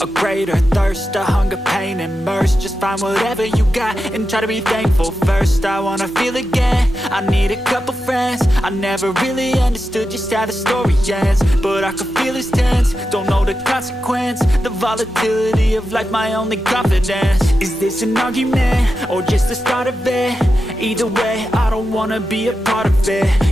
a greater thirst, a hunger, pain, mercy. Just find whatever you got and try to be thankful first. I wanna feel again, I need a couple friends. I never really understood just how the story ends But I can feel it's tense, don't know the consequence The volatility of life, my only confidence. Is this an argument, or just the start of it? Either way, I don't wanna be a part of it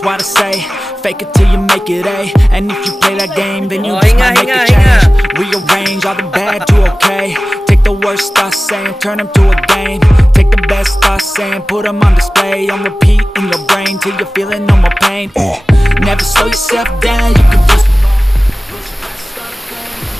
That's why I say, fake it till you make it A. And if you play that game, then you Oh, just hinga, might make a hinga, hinga. change. Rearrange all the bad to okay. Take the worst thoughts saying, turn them to a game. Take the best thoughts saying, put them on display. On repeat in your brain till you're feeling no more pain. Uh, never slow yourself down, you can just.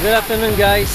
Good afternoon guys.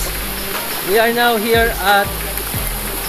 We are now here at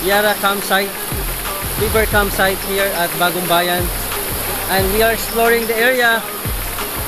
Yara campsite, River campsite here at Bagumbayan Bayan. And we are exploring the area.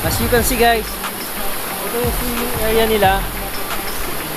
As you can see guys, ito yung swimming area nila.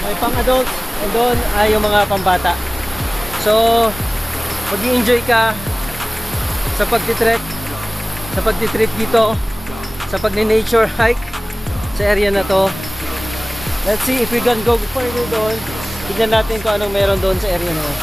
May pang adults and doon ay yung mga pambata. So, mag enjoy ka sa pagtitrek, sa pagtitrip dito, sa pag-nature hike sa area na to. Let's see if we can go further doon. Tignan natin kung anong meron doon sa area na yun.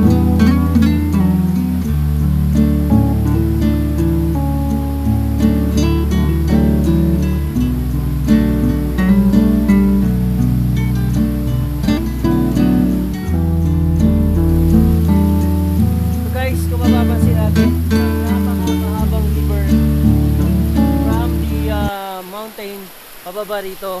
Pababa rito.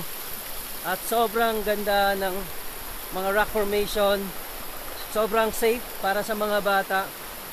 At sobrang ganda ng mga rock formation. Sobrang safe para sa mga bata.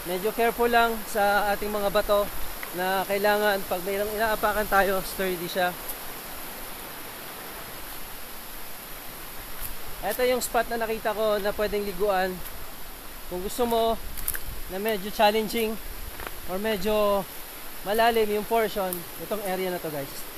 Medyo careful lang sa ating mga bato na kailangan pag mayroong inaapakan tayo, sturdy siya. Ito yung spot na nakita ko na pwedeng liguan. Kung gusto mo na medyo challenging or medyo malalim yung portion, itong area na to guys.